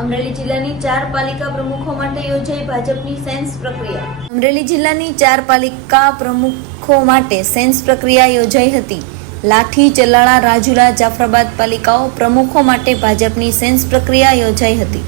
અમરેલી જિલ્લાની ચાર પાલિકા પ્રમુખો માટે યોજાઈ ભાજપની સેન્સ પ્રક્રિયા. અમરેલી જિલ્લાની ચાર પાલિકા પ્રમુખો માટે સેન્સ પ્રક્રિયા યોજાઈ હતી. લાઠી ચલાળા રાજુલા, જાફરાબાદ પાલિકાઓ પ્રમુખો માટે ભાજપની સેન્સ પ્રક્રિયા યોજાઈ હતી.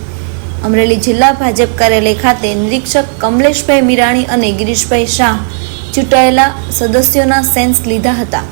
અમરેલી જિલ્લા ભાજપ કાર્યાલય ખાતે નિરીક્ષક કમલેશભાઈ મીરાણી અને ગિરીશભાઈ શાહ ચૂંટાયેલા સદસ્યોના સેન્સ લીધા હતા.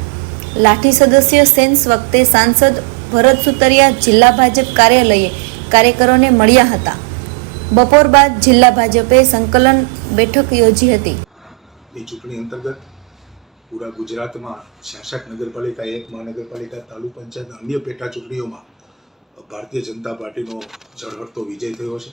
લાઠી સદસ્ય સેન્સ વખતે સાંસદ ભરત સુતરિયા જિલ્લા ભાજપ કાર્યાલયે કાર્યકરોને મળ્યા હતા. બપોર બાદ જિલ્લા ભાજપે સંકલન બેઠક યોજી હતી. એ ચૂંટણી અંતર્ગત પૂરા ગુજરાતમાં છાસઠ નગરપાલિકા એક, મહાનગરપાલિકા, તાલુકા પંચાયત અન્ય પેટા ચૂંટણીઓમાં ભારતીય જનતા પાર્ટીનો ઝળહળતો વિજય થયો છે.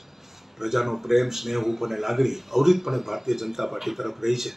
પ્રજાનો પ્રેમ, સ્નેહ હૂફ અને લાગણી અવરિતપણે ભારતીય જનતા પાર્ટી તરફ રહી છે.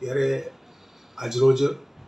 ત્યારે આજરોજ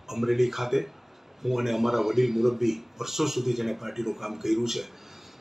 અમરેલી ખાતે હું અને અમારા વડીલ મુરબ્બી વર્ષો સુધી જેણે પાર્ટીનું કામ કર્યું છે.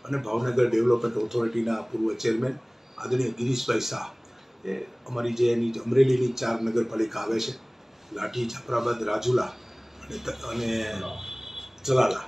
અને ભાવનગર ડેવલપમેન્ટ ઓથોરિટીના પૂર્વ ચેરમેન આદરણીય ગિરીશભાઈ શાહ એ અમારી જે એની અમરેલીની ચાર નગરપાલિકા આવે છે, લાઠી જાફરાબાદ રાજુલા અને અને ચલાલા.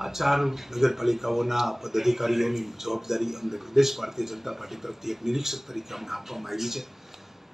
આ ચાર નગરપાલિકાઓના પદાધિકારીઓની જવાબદારી અમને પ્રદેશ ભારતીય જનતા પાર્ટી તરફથી એક નિરીક્ષક તરીકે અમને આપવામાં આવી છે.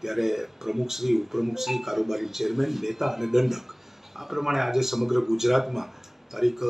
ત્યારે પ્રમુખશ્રી ઉપપ્રમુખશ્રી કારોબારી ચેરમેન, નેતા અને દંડક આ પ્રમાણે આજે સમગ્ર ગુજરાતમાં તારીખ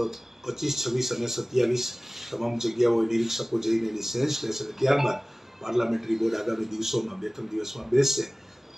પચીસ, છવ્વીસ અને સત્યાવીસ તમામ જગ્યાઓએ નિરીક્ષકો જઈને એની સેન્સ લેશે અને ત્યારબાદ પાર્લામેન્ટરી બોર્ડ આગામી દિવસોમાં, બે, ત્રણ દિવસમાં બેસશે.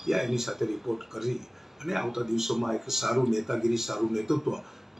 ત્યાં એની સાથે રિપોર્ટ કરી અને આવતા દિવસોમાં એક સારું નેતાગીરી, સારું નેતૃત્વ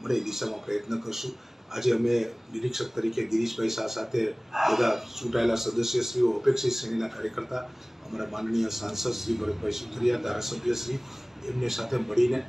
મળે એ દિશામાં પ્રયત્ન કરશું. આજે અમે નિરીક્ષક તરીકે ગિરીશભાઈ શાહ સાથે બધા ચૂંટાયેલા સદસ્યશ્રીઓ, અપેક્ષિત શ્રેણીના કાર્યકર્તા, અમારા માનનીય સાંસદ શ્રી ભરતભાઈ સુથરિયા ધારાસભ્યશ્રી એમની એમને સાથે મળીને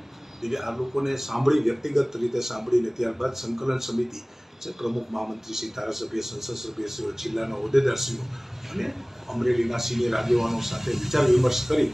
એટલે આ લોકોને સાંભળી વ્યક્તિગત રીતે સાંભળીને ત્યારબાદ સંકલન સમિતિ જે પ્રમુખ મહામંત્રી શ્રી ધારાસભ્ય સંસદ સભ્યશ્રીઓ જિલ્લાના હોદ્દેદારશ્રીઓ અને અમરેલીના સિનિયર આગેવાનો સાથે વિચાર વિમર્શ કરી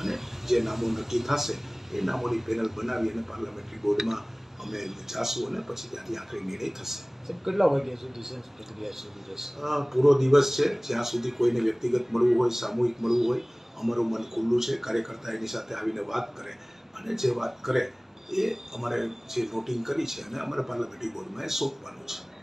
અને જે નામો નક્કી થશે એ નામોની પેનલ બનાવી અને પાર્લામેન્ટરી બોર્ડમાં અમે જાશું અને પછી ત્યાંથી આખરી નિર્ણય થશે. કેટલા વાગ્યા સુધી પ્રક્રિયા સુધી જશે પૂરો દિવસ છે. જ્યાં સુધી કોઈને વ્યક્તિગત મળવું હોય સામૂહિક મળવું હોય અમારું મન ખુલ્લું છે. કાર્યકર્તા એની સાથે આવીને વાત કરે. અને જે વાત કરે એ અમારે જે નોટિંગ કરી છે અને અમારે પાર્લામેન્ટરી બોર્ડમાં એ સોંપવાનું છે.